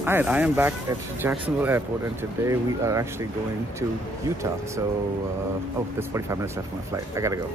Alright, I am back at Jacksonville Airport and today we are actually going to Utah. So, uh, oh, there's 45 minutes left for my flight. I gotta go.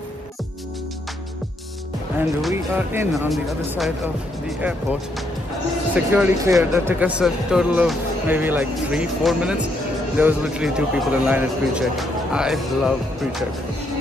And we are in on the other side of the airport. Security cleared. That took us a total of maybe like three, four minutes. There was literally two people in line at pre-check. I love pre-check.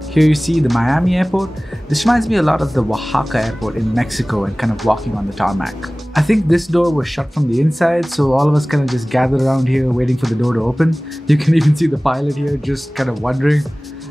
Here you see the Miami airport. This reminds me a lot of the Oaxaca airport in Mexico and kind of walking on the tarmac. I think this door was shut from the inside, so all of us kind of just gathered around here waiting for the door to open. You can even see the pilot here just kind of wondering.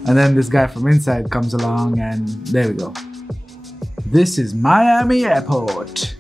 And then this guy from inside comes along and there we go. This is Miami Airport.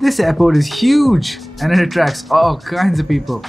This airport is huge and it attracts all kinds of people.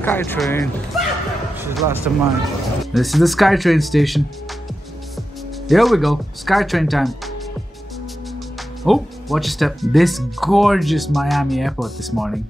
SkyTrain. Lost her mind. This is the SkyTrain station. Here we go, SkyTrain time. Oh, watch your step. This gorgeous Miami airport this morning.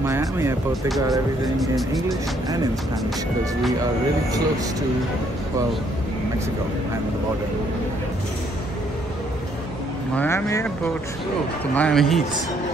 Miami airport, they got everything in English and in Spanish because we are really close to, well, Mexico and the border. Miami airport. Oh, the Miami Heat.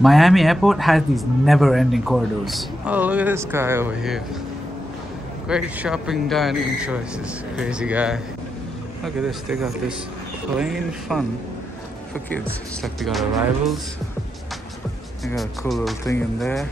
Miami airport has these never-ending corridors. Oh, look at this guy over here. Great shopping, dining choices. Crazy guy. Look at this. They got this plane fun for kids. It's like they got arrivals. They got a cool little thing in there.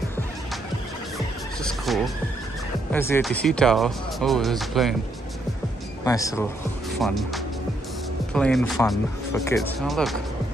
It's just cool. There's the ATC tower. Oh, there's a plane. Nice little fun. Plane fun for kids. Oh, look.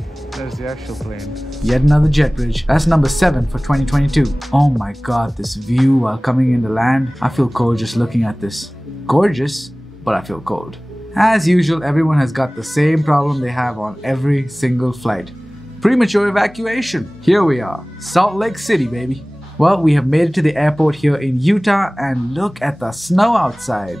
There's the actual plane. Yet another jet bridge. That's number 7 for 2022. Oh my god, this view while coming into land. I feel cold just looking at this. Gorgeous, but I feel cold. As usual, everyone has got the same problem they have on every single flight. Premature evacuation. Here we are. Salt Lake City, baby. Well, we have made it to the airport here in Utah and look at the snow outside.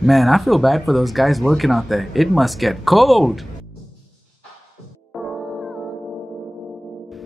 Man, I feel bad for those guys working out there. It must get cold.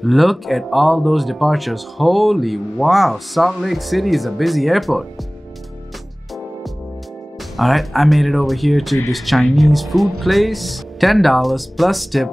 Look at all those departures. Holy wow, Salt Lake City is a busy airport. Alright, I made it over here to this Chinese food place. $10 plus tip,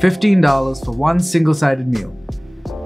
$15 for one single-sided meal.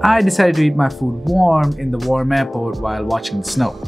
I decided to eat my food warm in the warm airport while watching the snow.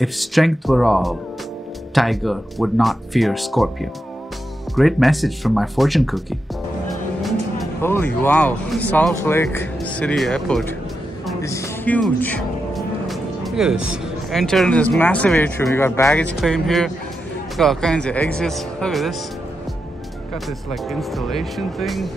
If strength were all, Tiger would not fear Scorpion. Great message from my fortune cookie. Holy wow, Salt Lake City Airport is huge. Look at this. Enter this massive atrium. We got baggage claim here. Got all kinds of exits. Look at this. Got this like installation thing.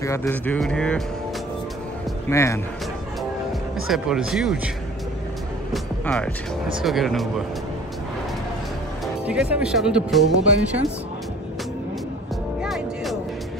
We got this dude here. Man, this airport is huge. Alright, let's go get an Uber. Do you guys have a shuttle to Provo by any chance?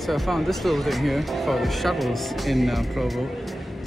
So I found this little thing here for the shuttles in uh, Provo.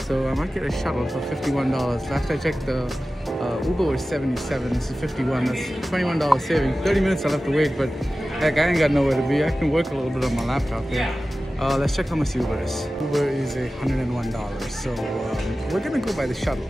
So I might get a shuttle for $51. Last I checked, the uh, Uber was 77 This is 51 That's $21 saving. 30 minutes I'll have to wait, but heck, I ain't got nowhere to be. I can work a little bit on my laptop here. Uh, let's check how much Uber is. Uber is $101. So um, we're gonna go by the shuttle.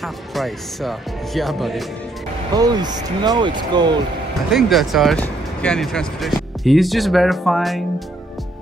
Half price. Uh, yeah, buddy. Holy snow, it's cold. I think that's ours. Canyon Transportation. He's just verifying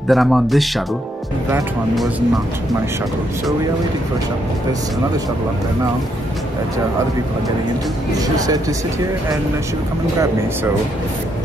that I'm on this shuttle. That one was not my shuttle. So we are waiting for a shuttle. There's another shuttle up there now that uh, other people are getting into. She said to sit here and uh, she will come and grab me. So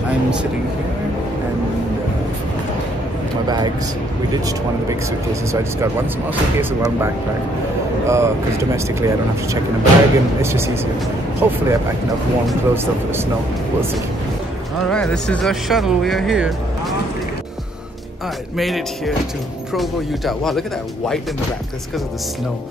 I'm sitting here and uh, my bags. We ditched one of the big suitcases. So I just got one small suitcase and one backpack. Because domestically I don't have to check in a bag and it's just easier. Hopefully I packed enough warm clothes though for the snow. We'll see. Alright, this is our shuttle. We are here. Alright, made it here to Provo, Utah. Wow, look at that white in the back. That's because of the snow.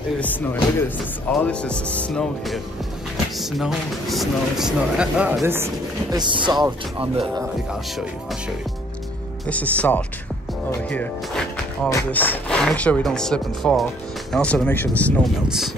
It is snowing. Look at this. this. All this is snow here. Snow, snow, snow. Ah, ah, this is salt on the. Uh, I'll show you. I'll show you. This is salt over here. All this. Make sure we don't slip and fall, and also to make sure the snow melts.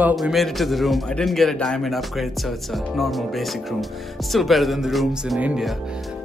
Well, we made it to the room. I didn't get a diamond upgrade, so it's a normal basic room. Still better than the rooms in India.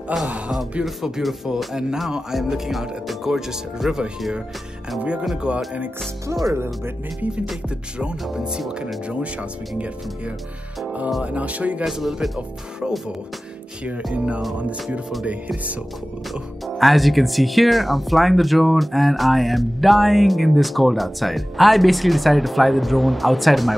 Ah, beautiful, beautiful. And now I am looking out at the gorgeous river here, and we are gonna go out and explore a little bit. Maybe even take the drone up and see what kind of drone shots we can get from here. Uh, and I'll show you guys a little bit of Provo here in uh, on this beautiful day. It is so cold though. As you can see here, I'm flying the drone and I am dying in this cold outside. I basically decided to fly the drone outside of my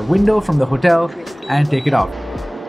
window from the hotel and take it off.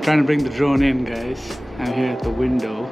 Trying to bring the drone in, guys. I'm here at the window.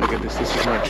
Look at this, this is what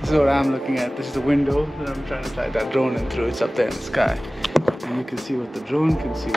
this is what I'm looking at. This is the window that I'm trying to fly that drone in through. It's up there in the sky. And you can see what the drone can see.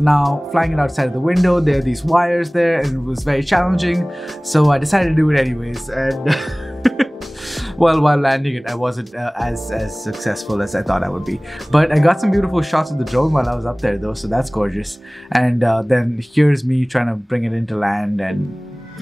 Now, flying it outside of the window, there are these wires there, and it was very challenging. So I decided to do it anyways. And well, while landing it, I wasn't uh, as as successful as I thought I would be. But I got some beautiful shots of the drone while I was up there, though, so that's gorgeous. And uh, then here's me trying to bring it into land, and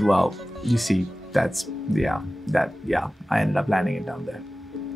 well, you see, that's yeah, that yeah, I ended up landing it down there.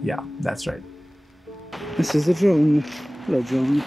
Yeah, that's right. This is the drone. Hello, drone.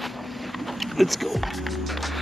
Let's go.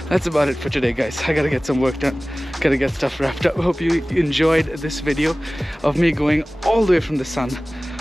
That's about it for today, guys. I gotta get some work done. Gotta get stuff wrapped up. Hope you enjoyed this video of me going all the way from the sun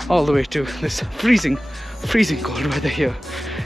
all the way to this freezing, freezing cold weather here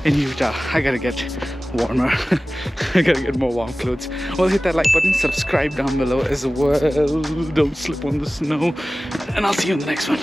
in Utah. I gotta get warmer. I gotta get more warm clothes. Well, hit that like button, subscribe down below as well. Don't slip on the snow. And I'll see you in the next one.